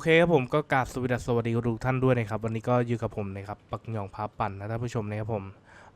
โอเคครับผมก็กราบสวัสดีสวัสดีทุกท่านด้วยนะครับวันนี้ก็อยู่กับผมนะครับปักหยองพาปั่นนะท่านผู้ชมนะครับผม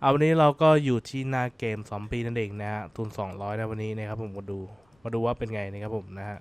เอาวันนี้เราก็อยู่ที่หน้าเกมซอมบี้นั่นเองนะฮะทุน200นะวันนี้นะครับผมมาดูมาดูว่าเป็นไงนะครับผมนะฮะ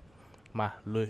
มาเลย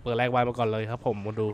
เปิดแรกวายมาก่อนเลยครับผมมาดู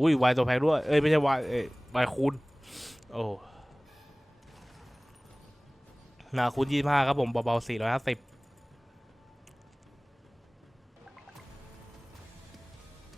อุ้ยวายตัวแพงด้วยเอ้ยไม่ใช่วายเอ้ยวายคูณโอ้หนาคูณยี่ห้าครับผมเบาๆสี่ร้อยห้าสิบ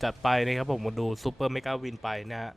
จัดไปนะครับผมมาดูซูเปอร์เมกาวินไปนะฮะ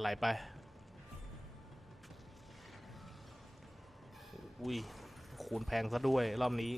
ไหลไป อุ้ย คูณแพงซะด้วย รอบนี้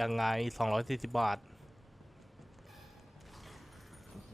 ยังไง 240 บาท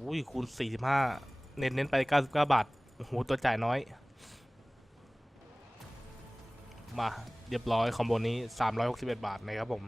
อุ้ยคูณ 45 เน้นเน้นไป 99 บาท โอ้โห ตัวจ่ายน้อย มา เรียบร้อย คอมโบนี้ 361 บาทนะครับผม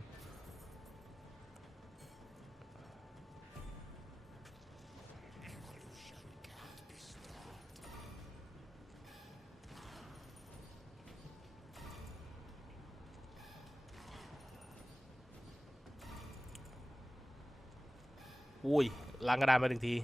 อุ้ย ล้างกระดานมาหนึ่งที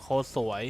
โคตรสวย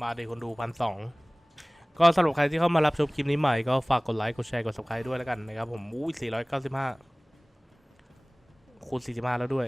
มาเด็กคนดูพันสองก็สำหรับใครที่เข้ามารับชมคลิปนี้ใหม่ก็ฝากกดไลค์กดแชร์กด subscribe ด้วยแล้วกันนะครับผม อุ้ย495 คูณ 45 แล้วด้วย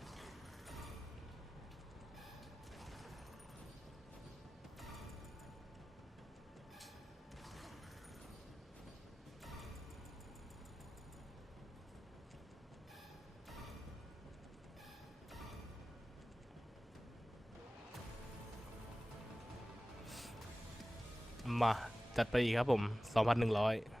มาจัดไปอีกครับผม 2,100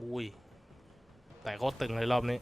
อุ้ย แต่โคตรตึงเลยรอบนี้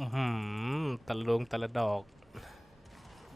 อือหือแต่ละดวงแต่ละดอก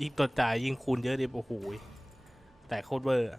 ยิ่งตัวจ่ายยิ่งคูณเยอะดิโอ้โหแต่โคตรเวอร์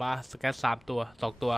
มาสแกตสามตัวสองตัว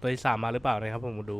ตัวที่สามมาหรือเปล่านะครับผมมาดู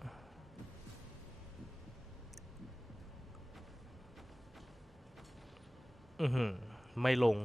อือหือ ไม่ลง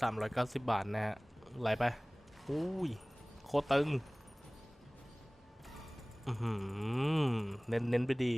สามร้อยเก้าสิบบาทนะฮะ ไหลไป อุ้ย โคตรตึง อือหือเน้นเน้นไปดี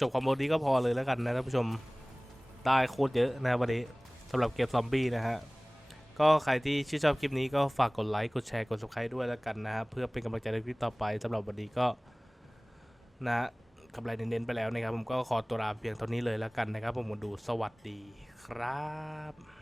จบความโมนี้ก็พอเลยแล้วกันนะท่านผู้ชมได้โคตรเยอะนะวันนี้สำหรับเกมซอมบี้นะฮะก็ใครที่ชื่นชอบคลิปนี้ก็ฝากกดไลค์กดแชร์กด subscribe ด้วยแล้วกันนะฮะเพื่อเป็นกำลังใจในคลิปต่อไปสำหรับวันนี้ก็นะกำไรเน้นๆไปแล้วนะครับ ผมก็ขอตัวลาเพียงเท่านี้เลยแล้วกันนะครับ ผมมดูสวัสดีครับ